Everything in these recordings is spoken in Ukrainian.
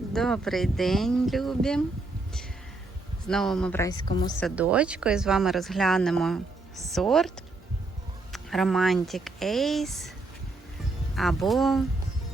Добрий день, любі. Знову ми в райському садочку і з вами розглянемо сорт Romantic Ace або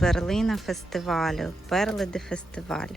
перлина фестивалю, перли де фестиваль.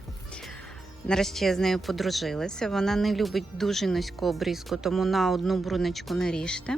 Нарешті я з нею подружилася. Вона не любить дуже низьку обрізку, тому на одну бруночку не ріжте.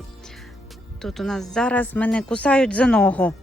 Тут у нас зараз мене кусають за ногу.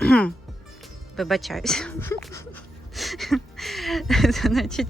Вибачаюсь. Значить,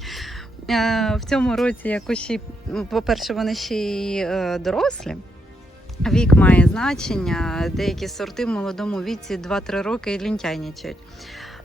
е, в цьому році я кущі, по-перше, вони ще й е, дорослі. Вік має значення. Деякі сорти в молодому віці 2-3 роки і лінтяйнічають.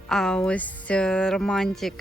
А ось е, Romantic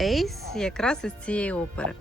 Ace якраз із цієї опери.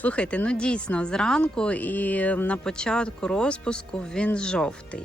Слухайте, ну дійсно, зранку і на початку розпуску він жовтий.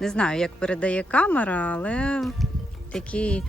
Не знаю, як передає камера, але такий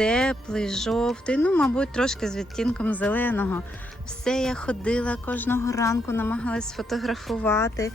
теплий, жовтий, ну, мабуть, трошки з відтінком зеленого. Все я ходила кожного ранку, намагалась сфотографувати.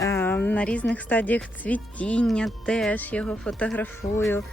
Е, На різних стадіях цвітіння теж його фотографую.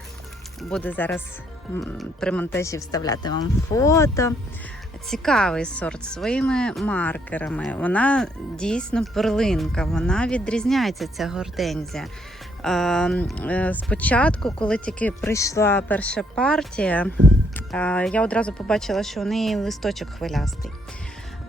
Буду зараз при монтажі вставляти вам фото. Цікавий сорт своїми маркерами. Вона дійсно перлинка, вона відрізняється ця гортензія. Е, е, Спочатку, коли тільки прийшла перша партія, е, я одразу побачила, що у неї листочок хвилястий.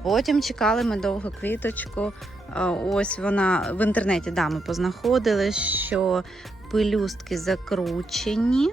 Потім чекали ми довго квіточку. Е, Ось вона в інтернеті да, ми познаходили, що пелюстки закручені,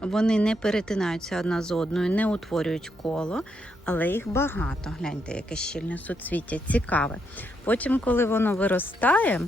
вони не перетинаються одна з одною, не утворюють коло, але їх багато. Гляньте, яке щільне суцвіття, цікаве. Потім, коли воно виростає,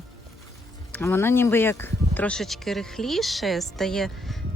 воно ніби як трошечки рихліше, стає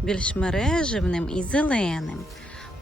більш мережевним і зеленим.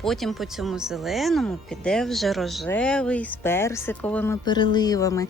Потім по цьому зеленому піде вже рожевий з персиковими переливами.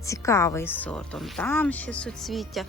Цікавий сорт. Он там ще суцвіття.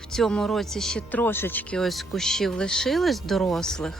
В цьому році ще трошечки ось кущів лишилось дорослих.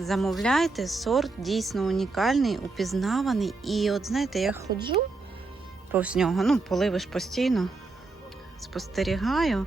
Замовляйте, сорт дійсно унікальний, упізнаваний. І от знаєте, я ходжу повз нього, ну, поливиш постійно, спостерігаю.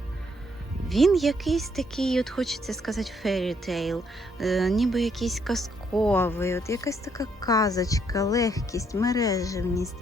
Він якийсь такий, от хочеться сказати, fairy е, ніби якийсь казковий, от якась така казочка, легкість, мережевність.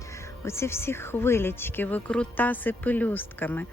Оці всі хвилічки, викрутаси пелюстками.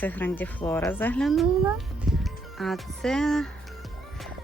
Це грандіфлора заглянула. А це,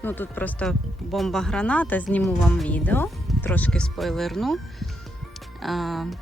ну тут просто бомба граната, зніму вам відео, трошки спойлерну.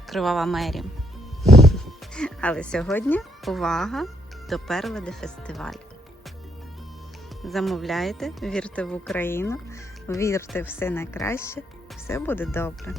Кривава Мері. Але сьогодні увага до перлади фестиваль. Замовляйте, вірте в Україну, вірте в все найкраще, все буде добре.